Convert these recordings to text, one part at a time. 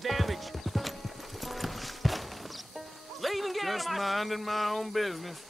damage. Leave and get out of Just minding my own business.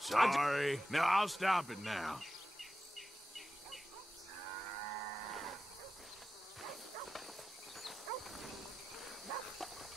Sorry. No, I'll stop it now.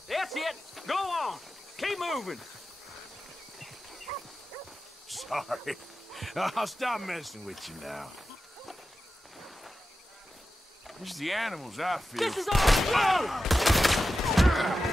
That's it. Go on. Keep moving. Sorry. I'll stop messing with you now. It's the animals I feel. This is all you!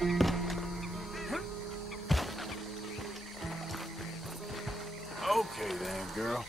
Okay then, girl.